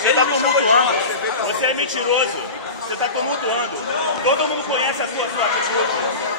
Você tá tumultuando. Você é mentiroso. Você tá tumultuando. Todo mundo conhece a sua, sua atitude.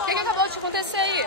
O que, que acabou de acontecer aí?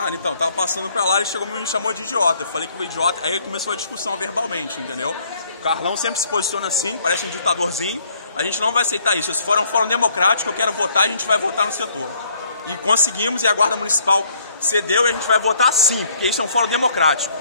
Cara, então, tava passando pra lá e chegou e me chamou de idiota. Eu falei que o idiota. Aí começou a discussão verbalmente, entendeu? O Carlão sempre se posiciona assim, parece um ditadorzinho. A gente não vai aceitar isso. Se for um fórum democrático, eu quero votar, a gente vai votar no setor. E conseguimos e a Guarda Municipal cedeu e a gente vai votar sim, porque isso é um fórum democrático.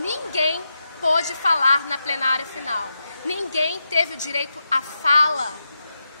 Ninguém pôde falar na plenária final. Ninguém teve direito à fala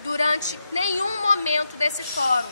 durante nenhum momento desse fórum.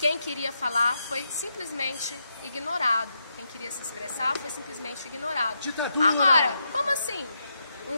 Quem queria falar foi simplesmente ignorado. Quem queria se expressar foi simplesmente ignorado. Ditadura! Agora, como assim?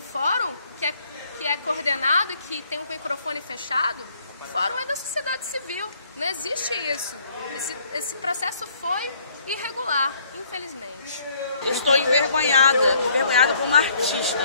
Um fórum que é, que é coordenado e que tem um microfone fechado? O fórum é da sociedade civil. Não existe isso. Esse, esse processo foi irregular, infelizmente. Estou envergonhada, envergonhada como artista.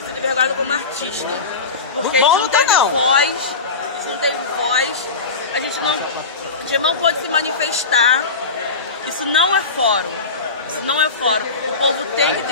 Estou envergonhada como artista. Bom não tá, teve não. Voz, não tem voz. A gente não, a gente não pode se manifestar. Isso não é fórum. Isso não é fórum. O povo tem que ter voz.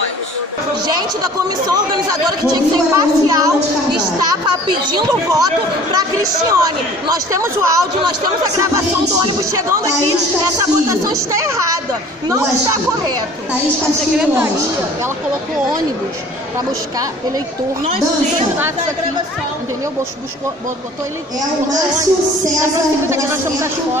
Gente da comissão organizadora que tinha que ser imparcial está pedindo voto para Cristiane. Nós temos o áudio, nós temos a gravação do ônibus chegando aqui. Essa votação está errada. Não está correto. A secretaria, ela colocou ônibus para buscar eleitor. Nós Dança. dados aqui, entendeu? Bus- Buscou, botou eleitor. É o Márcio. César Nós temos aqui, nós.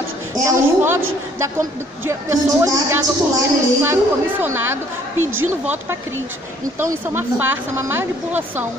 Fotos. É temos o fotos da, com- de pessoas ligadas ao governo, claro, comissionado, pedindo voto para Cris. Então isso é uma farsa, é uma manipulação.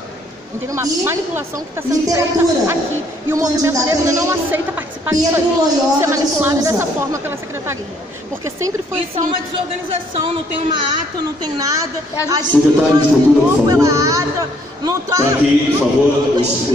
Entendeu? Uma E manipulação que está sendo feita aqui. E o movimento negro não aceita participar disso Pedro Loyola ser de manipulado Souza. dessa forma pela secretaria. Porque sempre foi Isso é assim. uma desorganização, não tem uma ata, não tem nada. É, a gente- A gente de não favor. pela ata, não tá. Para que, por favor, os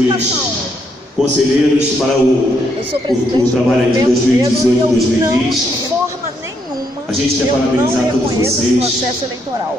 conselheiros para o, o, o trabalho de do governo negro e eu 2018-2020. não, de forma nenhuma, A gente quer eu parabenizar todos vocês.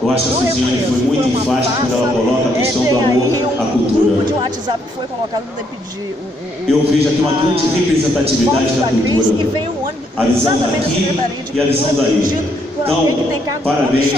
Eu acho que a reconheço. foi muito enfática quando ela coloca a questão É, do amor à cultura. de WhatsApp foi colocado para pedir Eu vejo aqui uma grande representatividade da cultura. A visão daqui e a visão daí. Então, parabéns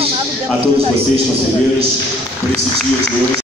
a todos vocês, conselheiros, por esse dia de hoje.